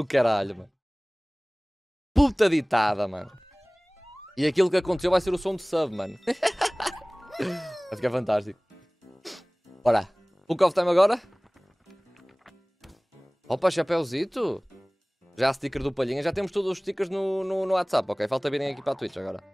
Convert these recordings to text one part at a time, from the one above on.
Do caralho, mano. Puta ditada, mano. E aquilo que aconteceu vai ser o som de sub, mano. vai ficar fantástico. Bora. Book of time agora. Opa, chapéuzito. Já sticker do Palhinha. Já temos todos os stickers no, no, no WhatsApp, ok? Falta virem aqui para a Twitch agora.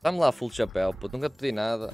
Dá-me lá full chapéu, puto. Nunca pedi nada.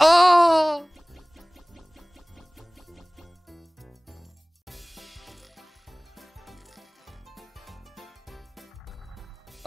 Ah!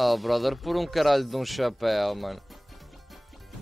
Oh, brother, por um caralho de um chapéu, mano.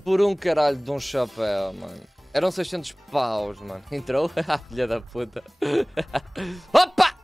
Por um caralho de um chapéu, mano. Eram 600 paus, mano. Entrou? Filha da puta. Opa!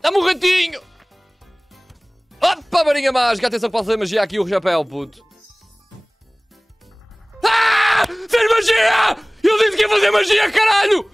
Dá-me um ratinho! Opa, marinha mágica! Atenção que pode fazer magia aqui o chapéu, puto. Magia! Eu disse que ia fazer magia, caralho!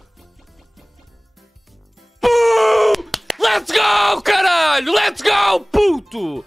Pum! Let's go, caralho! Let's go, puto!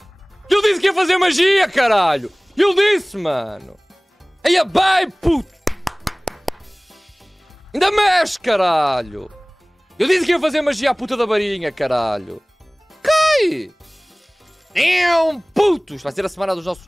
Eu disse que ia fazer magia, caralho! Eu disse, mano! Aí bem, puto! Ainda mexe, caralho! Eu disse que ia fazer magia à puta da varinha, caralho! Cai! É um puto! Vai ser a semana dos nossos...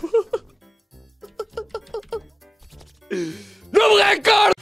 Novo recorde!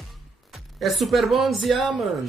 É super bom, Zia, mano.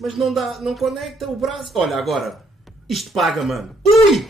Mas não dá, não conecta o braço. Olha, agora. Isto paga, mano. Ui!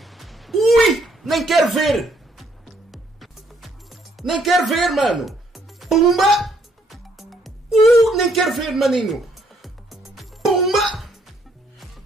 Ui! Nem quero ver! Nem quero ver, mano! Pumba! Uh! Nem quero ver, maninho! Pumba!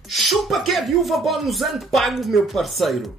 Chupa que é viúva bonusante pago, meu parceiro!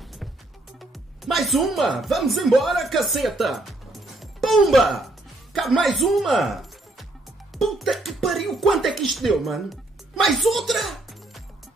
Mais uma! Vamos embora, caceta! Pumba! Mais uma! Puta que pariu! Quanto é que isto deu, mano? Mais outra?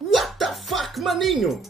What the fuck, maninho?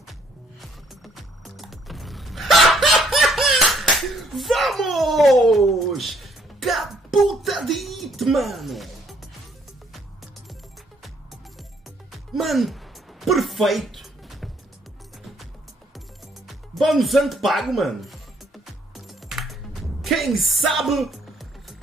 Vamos! Caputa de mano! Mano, perfeito! Bonusante pago, mano! Quem sabe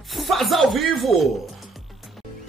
faz ao vivo!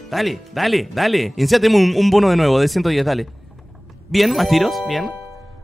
Dale, dale, dale. Tenemos un, un bono de nuevo de 110, dale. Bien, más tiros, bien.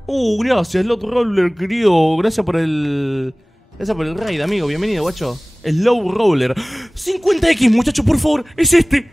Uh, gracias, Lot Roller, querido. Gracias por el. Gracias por el raid, amigo. Bienvenido, guacho. Slow Roller. 50x, muchacho, por favor. Es este.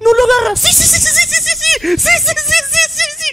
¡No lo agarra! ¡Sí, sí, sí, sí, sí, sí, sí! ¡Sí, sí, sí,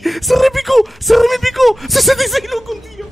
sí! ¡Se repicó! ¡Se repicó! ¡66 loco un tiro!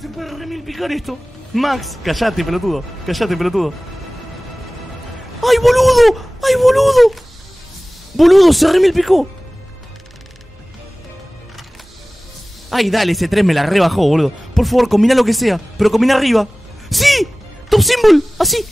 Se puede remil picar esto. Max, callate, pelotudo. Callate, pelotudo. ¡Ay, boludo! ¡Ay, boludo! Boludo, se remil picó. Ay, dale, ese 3 me la rebajó, boludo. Por favor, combina lo que sea, pero combina arriba. ¡Sí! ¡Top symbol! Así,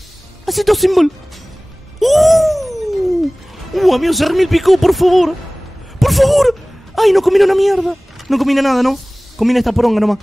así top symbol. ¡Uh! ¡Uh, amigo, se remil picó, por favor! ¡Por favor! ¡Ay, no combina una mierda! No combina nada, ¿no? Combina esta poronga nomás.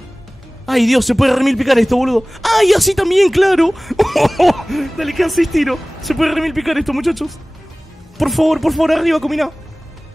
Ay, Dios, se puede remil picar esto, boludo. Ay, así también, claro. Dale, quedan 6 tiros. Se puede remil picar esto, muchachos. Por favor, por favor, arriba, combina.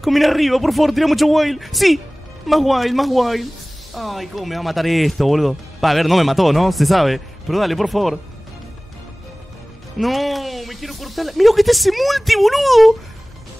Combina arriba, por favor, tira mucho wild. Sí, más wild, más wild. Ay, cómo me va a matar esto, boludo. Va, a ver, no me mató, ¿no? Se sabe. Pero dale, por favor. No, me quiero cortar la... Mira que está ese multi, boludo.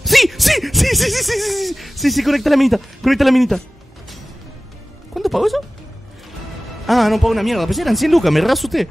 Sí, sí, sí, sí, sí, sí, sí, sí, sí, sí, conecta la minita, conecta la minita. ¿Cuánto pagó eso? Ah, no pagó una mierda. Pues eran 100 lucas, me re asusté.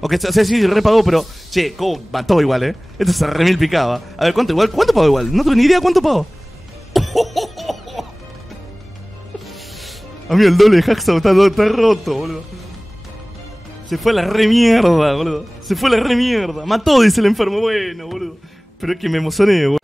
Ok, sea, sí, repagó, pero. Che, ¿cómo mató igual, eh? Esto se remil picaba. A ver, ¿cuánto igual? ¿Cuánto pagó igual? No tengo ni idea cuánto pagó. Amigo, el doble de Hacksaw está, está roto, boludo. Se fue a la re mierda, boludo. Se fue a la re mierda. Mató, dice el enfermo. Bueno, boludo. Pero es que me emocioné, boludo.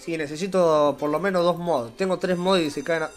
Sí, necesito por lo menos dos mods. Tengo tres mods y se caen a...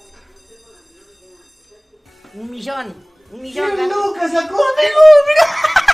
Un millón. Un millón ganó. Lucas sacó, amigo! ¡Mira!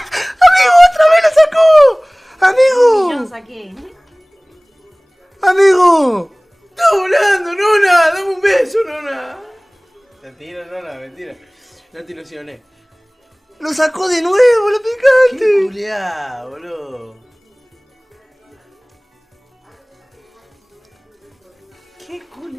¡Amigo, otra vez la sacó! Un millón ¡Amigo! saqué. ¡Amigo! ¡Está volando, Nona! ¡Dame un beso, Nona! Mentira, Nona, mentira. No te ilusioné. ¡Lo sacó de nuevo, la picante!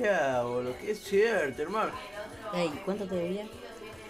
¡Qué culiá, boludo! ¡Qué cierto, hermano! Ey, ¿cuánto te debía?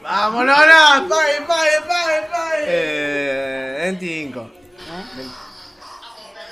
¡Vamos, Nona! ¡Pague, pague, pague, pague! Eh, 25. ¿Eh?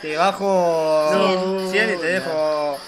Te bajo Cien. 100 y te dejo.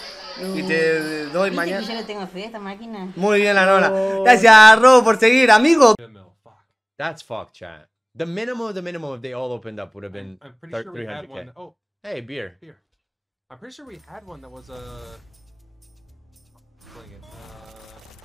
Y te doy ¿Viste mañana. que yo le tengo fe a esta máquina? Muy bien, la nona. Gracias, Robo, por seguir, amigo. That's fuck, chat. The minimum of the minimum if they all opened up would have been I'm pretty thir- sure we had 300k. one. Oh, Hey, beer. here. I'm pretty sure we had one that was a. Uh,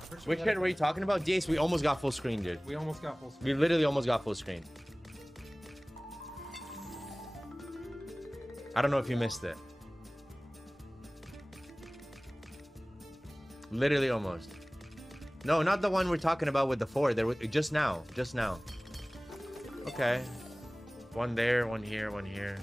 Sure Which we had were you talking about? Jace, we almost got full screen, dude. We almost got full screen. We literally almost got full screen. I don't know if you missed it. Literally almost. No, not the one we're talking about with the four. There, was- just now, just now. Okay. One there, one here, one here.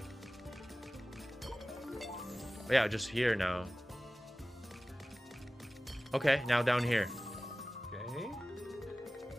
Yeah, just here now. Okay, now down here.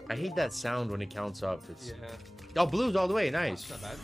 I hate that sound when it counts up. It's yeah. Oh, blues all the way. Nice. That's not bad.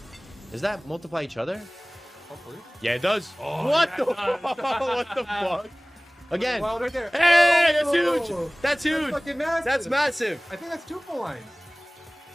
Does that multiply each other? Hopefully. Yeah, it does. Oh, what, yeah, the does. what the fuck? Again. Well, right there. Hey, oh, that's huge. That's huge. That's massive. That's massive. I think that's two full lines.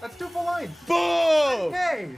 That's two full lines. Boom. Okay.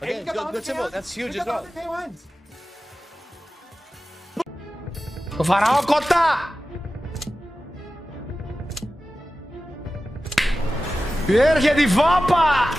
Again, go, good, good symbol. That's huge as well. ファラオコッタ Erge de vapa!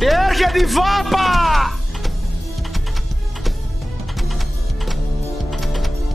Erge de vapa!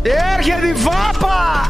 Erge de vapa!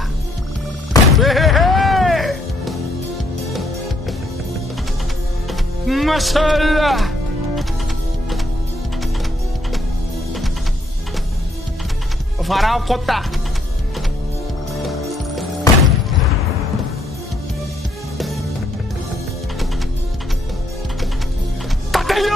Maşallah! O varal cotar.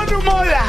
Τα τελειώνουμε όλα!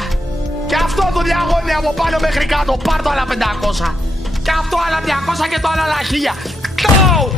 Και αυτό το διαγώνιο από πάνω μέχρι κάτω, πάρ' το άλλα 500! Και αυτό άλλα 200 και το άλλο άλλα 1000! Το!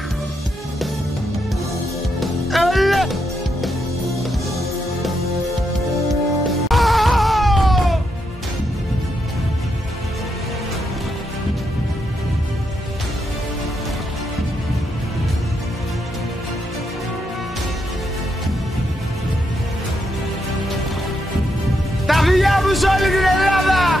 Παντού σε όλη την Ελλάδα!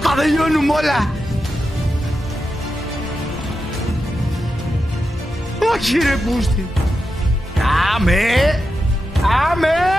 Θα τελειώνουμε όλα! Όχι ρε Πούστη! Αμέ, αμέ.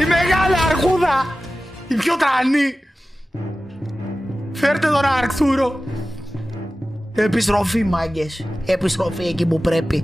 Η μεγάλη αρχούδα! Η πιο τρανή! Φέρτε τον Αρκτούρο! Επιστροφή μάγκες! Επιστροφή εκεί που πρέπει!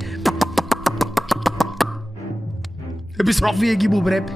Επιστροφή εκεί που πρέπει!